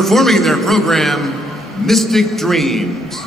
performing their program, Mystic Dreams.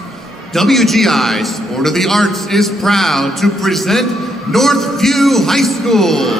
WGI Sport of the Arts is proud to present Northview High School.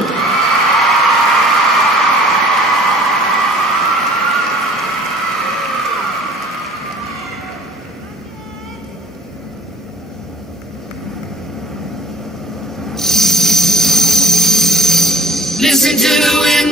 Listen to the wind.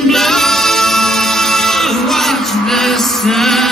Christmas.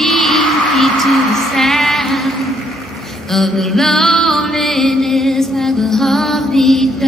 of loneliness like a heartbeat.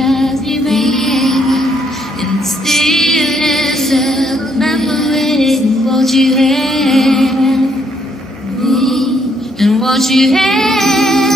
In the stillness what you had, and what you had.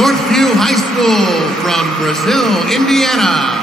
Northview High School from Brazil, Indiana,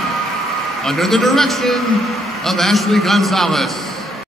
under the direction of Ashley Gonzalez.